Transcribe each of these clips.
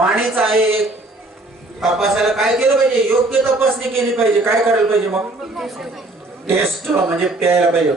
पाणीच आहे. एक तपासायला काय केलं पाहिजे? योग्य तपासणी केली पाहिजे. काय करायला पाहिजे मग? टेस्ट म्हणजे प्यायला पाहिजे.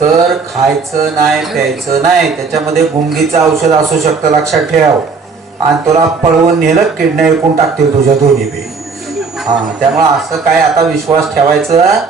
तर खायचं नाही प्यायचं नाही. त्याच्यामध्ये गुंगीचं औषध असू शकतं लक्षात ठेव. आणि तुला पळवून नेलं किडण्या विकून टाकतील तुझ्या दोन्ही बी. हा त्यामुळे असं काय आता विश्वास ठेवायचा?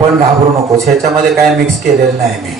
पण घाबरू नकोस. ह्याच्यामध्ये काय मिक्स केलेलं नाही मी.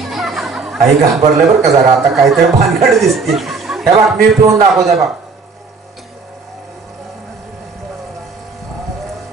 आई घाबरलं बरं का जरा. आता काहीतरी भानगड दिसते हे बघ मी पिऊन दाखवते बघ.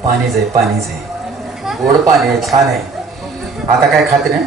पाणीच आहे पाणीच आहे. गोड पाणी आहे छान आहे. आता काय खाते नाही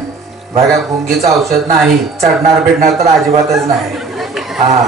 बघा गुंगीचं औषध नाही. चढणार बिडणार तर अजिबातच नाही. हा.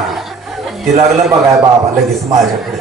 ती लागलं बघाय बाबा लगेच माझ्याकडे.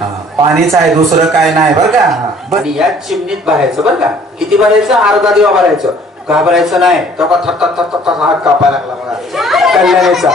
हा. पाणीच आहे दुसरं काय नाही बरं का? हा. बरं, या चिमणीत भरायचं बरं का? किती भरायचं? अर्धा दिवा भरायचं. घाबरायचं नाही? तो का थक थट थट थट हात कापायला लागला बघा कल्याणीचा.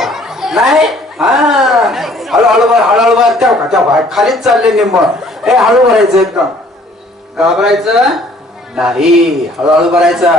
नाही? हा. हळूहळू भर हळूहळू भर त्या का तेव्हा खालीच चालले निंब हे हळू भरायचं एकदम. घाबरायचं नाही. हळूहळू भरायचा.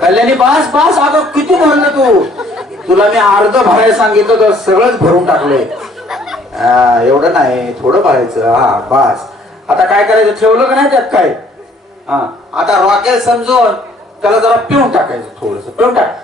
कल्याणी बास बास. अगं किती भरलं तू? तुला मी अर्ध भरायला सांगितलं तर सगळंच भरून टाकलंय हा, एवढं नाही थोडं भरायचं. हा बास. आता काय करायचं? ठेवलं का नाही त्यात काय? हा. आता रॉकेल समजून त्याला जरा पिऊन टाकायचं थोडस. पिऊन टाक.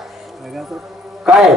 काय?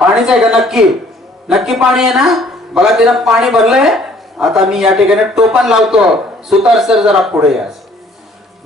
पाणीच आहे का? नक्की. नक्की पाणी आहे ना? बघा तिनं पाणी भरलंय. आता मी या ठिकाणी टोपण लावतो. सुतार सर जरा पुढे या.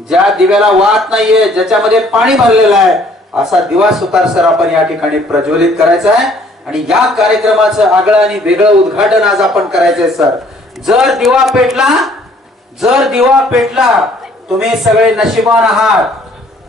ज्या दिव्याला वात नाहीये ज्याच्यामध्ये पाणी भरलेलं आहे असा दिवा सुतार सर आपण या ठिकाणी प्रज्वलित करायचा आहे. आणि या कार्यक्रमाचं आगळं आणि वेगळं उद्घाटन आज आपण करायचंय सर. जर दिवा पेटला जर दिवा पेटला तुम्ही सगळे नशिबान आहात.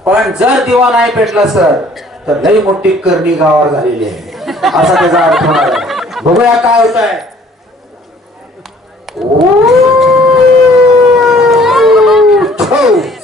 पण जर दिवा नाही पेटला सर तर लई मोठी करणी गावावर झालेली आहे. असा त्याचा अर्थ होणार बघूया काय होत आहे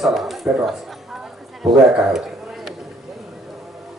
चला पेटवा. बघूया काय होत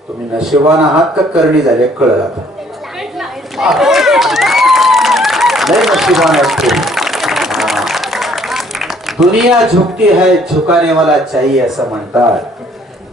तुम्ही नशिबान आहात का करणी झाले कळलं आता. लय नशिबान असते दुनिया झुकती है झुकाने वाला चाहिए असं म्हणतात.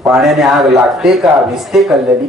पाण्याने आग लागते का? भिजते कल्याणी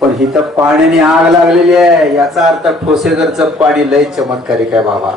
पण हिथं पाण्याने आग लागलेली आहे. याचा अर्थ ठोसेघरचं पाणी लय चमत्कारिक आहे बाबा?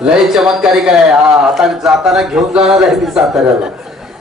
लय चमत्कारिक आहे हा आता जाताना घेऊन जाणार आहे मी साताऱ्याला.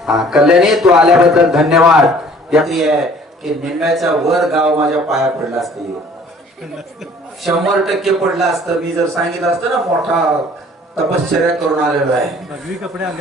हा कल्याणी तू आल्याबद्दल धन्यवाद. आहे की निम्म्याच्या वर गाव माझ्या पाया पडला असते शंभर टक्के पडलं असतं. मी जर सांगितलं असतं ना मोठा तपश्चर्या करून आलेलो आहे.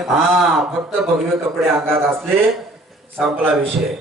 हा फक्त भगवे कपडे अंगात असले संपला विषय.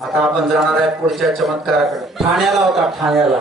आता आपण जाणार आहे पुढच्या चमत्काराकडे. ठाण्याला होता ठाण्याला.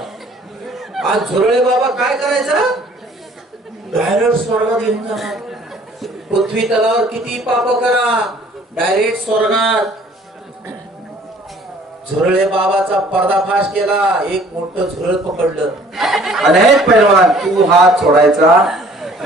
आज झुरळे बाबा काय करायचं डायरेक्ट स्वर्गात घेऊन जाणार. पृथ्वी तलावर किती पाप करा. डायरेक्ट स्वर्गात. झुरळे बाबाचा पर्दाफाश केला. एक मोठं झुरळ पकडलं. आणि पैलवान तू हात सोडायचा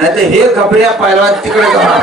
नाही तर हे कपड्या पैलवान तिकडे जा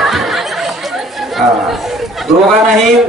दोघांनाही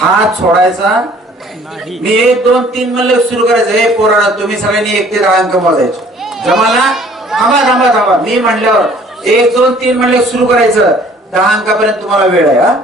हात सोडायचा. मी एक दोन तीन म्हणलं सुरू करायचं. हे पोराडा तुम्ही सगळ्यांनी एक ते दहा अंक मोजायचे. जमाला? थांबा थांबा थांबा. मी म्हणल्यावर एक दोन तीन म्हणले सुरू करायचं. दहा अंकापर्यंत तुम्हाला वेळ आहे हा?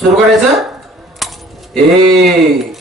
सुरू करायचं? एक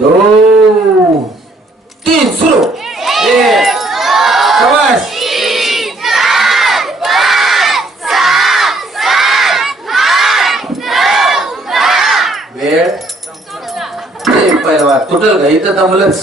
दोन तीन. सुरू. एक शाबास वेळ ए, पैलवान तुटल का? इथं दमलंच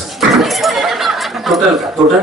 तुटल का? तुटल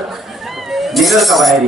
निघल का बाहेर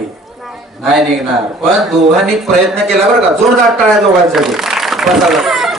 नाही निघणार. पण दोघांनी प्रयत्न केला बरं का. जोरदार टाळ्या दोघांसाठी.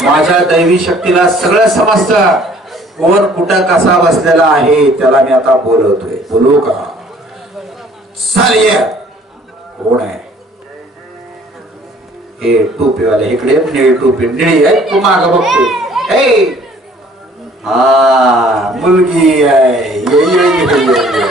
माझ्या दैवी शक्तीला सगळं समजतं कोण कुठं कसा बसलेला आहे त्याला मी आता बोलवतोय. बोलू का? चल कोण आहे? हे टोपीवाले इकडे निळी टोपी निळी. आहे तू माग बघतोय हा मुलगी आहे ये, ये, ये,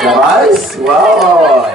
शाबास वा वा वा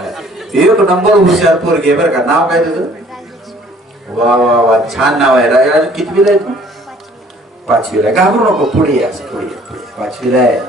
एक नंबर हुशार पोरगी बरं का नाव काय तुझं वा वा वा छान नाव आहे राजा कितवीला आहे तू पाचवीला आहे. घाबरू नको पुढे या पुढे पाचवीला आहे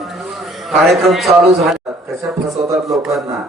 कार्यक्रम चालू झाला कशा फसवतात लोकांना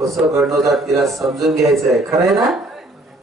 कसं बनवतात तिला समजून घ्यायचंय खरं आहे ना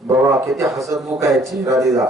बाबा किती हसतमुख आहे चेहरा तिचा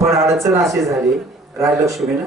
पण अडचण अशी झाली राजलक्ष्मी ना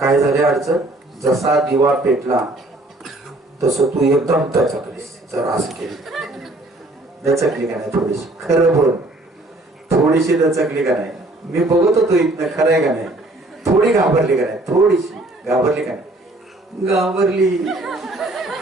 काय झाले अडचण? जसा दिवा पेटला तसं तू एकदम दचकलीस जर असं केली दचकली का नाही थोडीशी? खरं बोल. थोडीशी दचकली का नाही? मी बघत होतो इथनं खरं आहे का नाही? थोडी घाबरली का नाही? थोडीशी. घाबरली का नाही? घाबरली.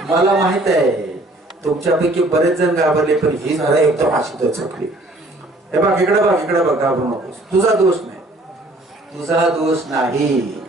मला माहीत आहे. तुमच्यापैकी बरेच जण घाबरले पण ही झाला एकदम अशी दचकली. हे बघ इकडे बघ इकडे बघ घाबरू नकोस. तुझा दोष नाही. तुझा दोष नाही.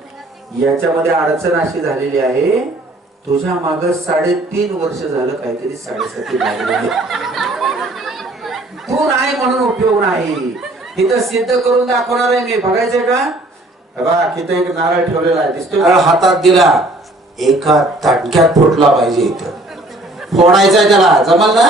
याच्यामध्ये अडचण अशी झालेली आहे तुझ्या माग साडेतीन वर्ष झालं काहीतरी साडेसाती तू नाही म्हणून उपयोग नाही. इथं सिद्ध करून दाखवणार आहे मी. बघायचंय का? बघ इथं एक नारळ ठेवलेला आहे. दिसतोय नारळ हातात दिला. एका तडक्यात फुटला पाहिजे इथं. फोडायचा आहे त्याला. जमल ना?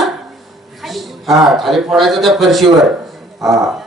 हा खाली फोडायचं त्या फरशीवर. हा.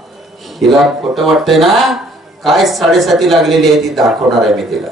हिला खोटं वाटतंय ना? काय साडेसाती लागलेली आहे ती दाखवणार आहे मी तिला.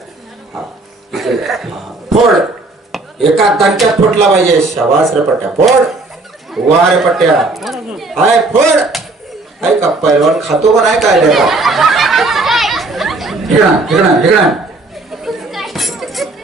हा, फोड. एका दणक्यात फुटला पाहिजे. शबास पट्ट्या. फोड. वारे पट्ट्या. हाय फोड. हाय का पैलवान? खातो पण आहे काय रे का हिकडा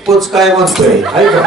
कुच काय म्हणतोय हाय का?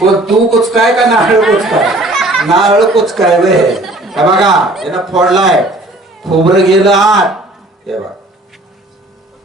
पण तू कुच काय का नारळ कुच काय नारळ कुच काय वे बघा यानं फोडलाय. खोबरं गेलं आत. हे बघा.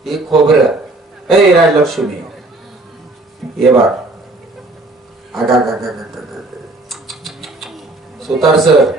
हे खोबरं. ए राजलक्ष्मी. हे बघ. आगा गा गा गा सुतार सर.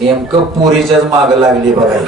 नेमकं पोरीच्याच माग लागली बघा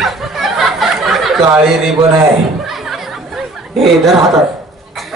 काळी रिबन आहे. हे इधर हातात.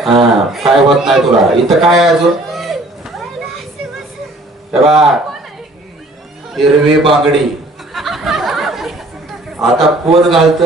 हा काय होत नाही तुला. इथं काय अजून? हिरवी बांगडी. आता कोण घालत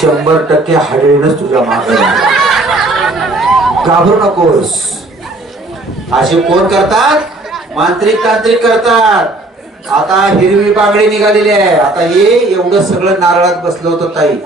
शंभर टक्के हाडळीनच तुझ्या माग घाबरू नकोस. असे कोण करतात मांत्रिक तांत्रिक करतात. आता हिरवी बांगडी निघालेली आहे. आता हे एवढं सगळं नारळात बसलं होतं ताई.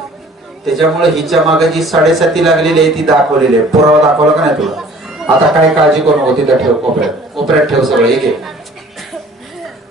त्याच्यामुळे हिच्या मागे जी साडेसाती लागलेली आहे ती दाखवलेली आहे. पुरावा दाखवला का नाही तुला? आता काय काळजी करू नको तिथं ठेव कोपऱ्यात. कोपऱ्यात ठेव सगळं हे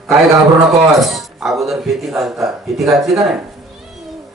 काय घाबरू नकोस. अगोदर भीती घालतात. भीती घातली का नाही?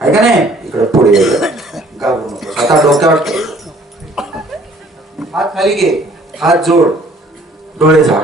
आहे का नाही? इकडे पुढे घाबरू नको. आता डोक्यावर हात खाली घे. हात जोड. डोळे झाड.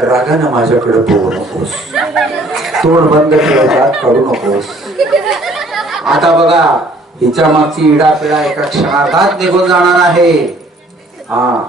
रागानं माझ्याकडे बघू नकोस. तोंड बंद केलं करू काढू नकोस. आता बघा हिच्या मागची इडा पिडा एका क्षणार्धात निघून जाणार आहे. हा.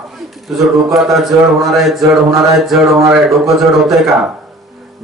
तुझं डोकं आता जड होणार आहे जड होणार आहे जड होणार आहे. डोकं जड होतंय का?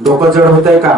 डोकं जड होतंय का?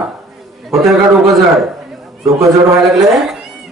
होत आहे का डोकं जड? डोकं जड व्हायला लागलंय?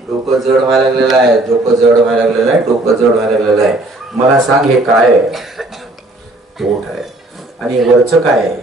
डोकं जड व्हायला लागलेलं आहे. डोकं जड व्हायला लागलेलं आहे. डोकं जड व्हायला लागलेलं आहे. मला सांग हे काय आहे? पोट आहे. आणि वरचं काय आहे?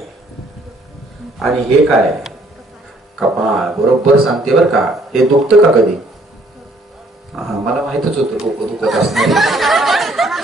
आणि हे काय आहे? कपाळ. बरोबर सांगते बर का? हे दुखतं का कधी? हा मला माहितच होतं डोकं दुखत असणार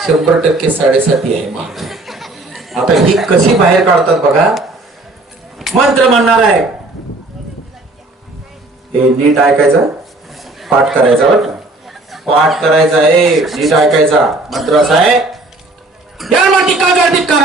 शंभर टक्के साडेसाती आहे मग आता ही कशी बाहेर काढतात बघा. मंत्र म्हणणार आहे. हे नीट ऐकायचं? पाठ करायचा बर पाठ करायचा आहे. नीट ऐकायचा. मंत्र असा आहे.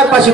पाशी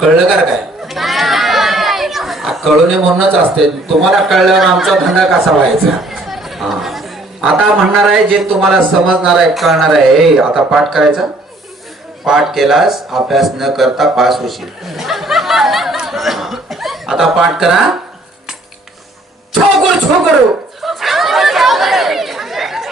कळलं का काय? हा, कळू नये म्हणूनच असते. तुम्हाला कळल्यावर आमचा धंदा कसा व्हायचा? हा. आता म्हणणार आहे जे तुम्हाला समजणार आहे कळणार आहे. आता पाठ करायचा. पाठ केलास अभ्यास न करता पास होशील. आता पाठ करा. छोकर छोकरू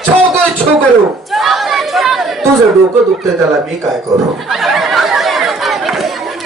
छोकर छोकरू तुझं डोकं दुखतंय त्याला मी काय करू?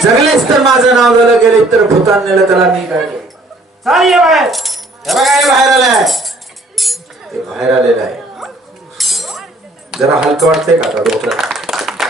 जगलेच तर माझं नाव झालं गेले तर भूतान नेलं त्याला मी काय करू? चाल ये बाहेर. हे बघा हे बाहेर आलाय. ते बाहेर आलेलं आहे. जरा हलकं वाटतंय का आता डोकं?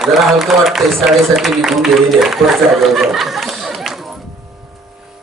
जरा हलकं वाटतंय साडेसाती निघून गेलेली आहे बस जा, बस जा.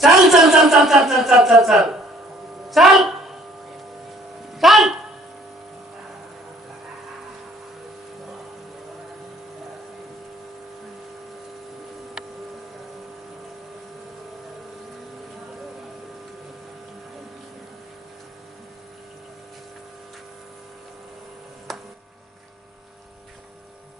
चल चल चल चल चल चल चल चल चल चल चल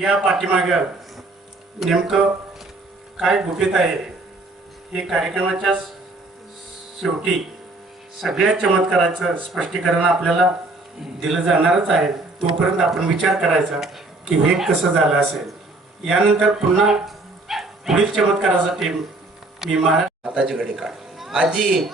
या पाठीमागं नेमकं काय गुपित आहे हे कार्यक्रमाच्या शेवटी सगळ्या चमत्काराचं स्पष्टीकरण आपल्याला दिलं जाणारच आहे. तोपर्यंत आपण विचार करायचा की हे कसं झालं असेल. यानंतर पुन्हा पुढील चमत्कारासाठी मी महाराज हाताची घडी काढ. आजी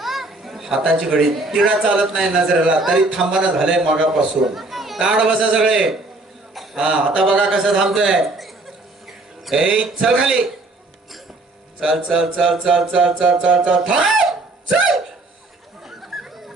हाताची घडी तिळा चालत नाही नजरेला तरी थांबाना झालंय मागापासून. ताड बसा सगळे. हा आता बघा कसं थांबतोय. चल खाली. चल चल चल चल चल चल चल चल. थांब. चल.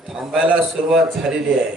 थांबायला सुरुवात झालेली आहे.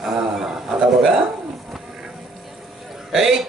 हा आता बघा. ए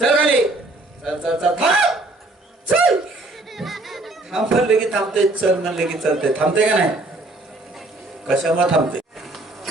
चल खाली. चल चल चल. थांब. चल. थांब म्हणले की थांबते चल म्हणलं की चलते थांबते का नाही? कशामुळे थांबते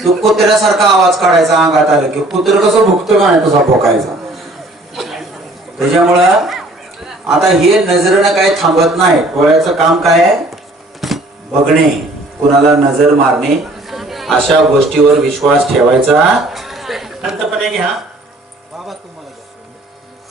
तो कुत्र्यासारखा आवाज काढायचा अंगात आलं की कुत्र कसं भुकतं का नाही तसा भोकायचा? त्याच्यामुळं आता हे नजरेनं काय थांबत नाही. डोळ्याचं काम काय आहे? बघणे. कुणाला नजर मारणे. अशा गोष्टीवर विश्वास ठेवायचा. नंतरपणे घ्या.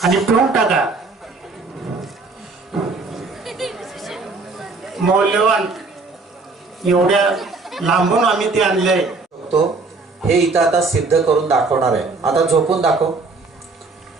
आणि पिऊन टाका. मौल्यवान. एवढ्या लांबून आम्ही ते आणले तो हे इथं आता सिद्ध करून दाखवणार आहे. आता झोपून दाखव.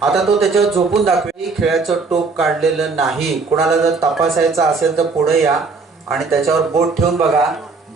आता तो त्याच्यावर झोपून दाखवेल. खेळाचं टोक काढलेलं नाही. कुणाला जर तपासायचं असेल तर पुढे या आणि त्याच्यावर बोट ठेवून बघा.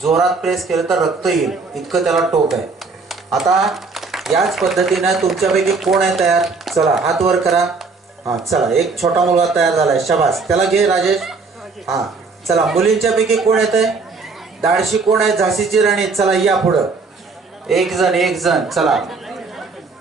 जोरात प्रेस केलं तर रक्त येईल. इतकं त्याला टोक आहे. आता याच पद्धतीनं तुमच्यापैकी कोण आहे तयार? चला हात वर करा. हा चला एक छोटा मुलगा तयार झालाय. शबास. त्याला घे राजेश. हा चला मुलींच्या पैकी कोण येत आहे दाडशी कोण आहे? झाशीची राणी. चला या पुढं. एक जण एक जण चला.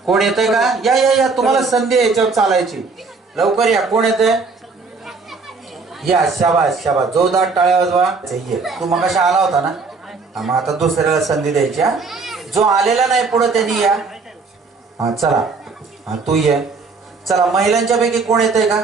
कोण येतोय का? या या या. तुम्हाला संधी याच्यावर चालायची. लवकर या. कोण येतंय? या शाबास शाबास. जोरदार टाळ्या वाजवा ये तू मग कशा आला होता ना? मग आता दुसऱ्याला संधी द्यायची हा. जो आलेला नाही पुढे त्यांनी या. हा चला. हा तू ये. चला महिलांच्या पैकी कोण येतंय का?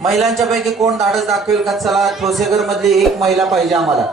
महिलांच्या पैकी कोण धाडस दाखवेल का? चला ठोसेकर मधली एक महिला पाहिजे आम्हाला.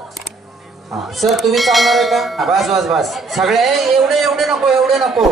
हा सर तुम्ही चालणार आहे का? बस बस बस. सगळे एवढे एवढे नको एवढे नको.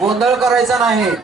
गोंधळ करायचा नाही.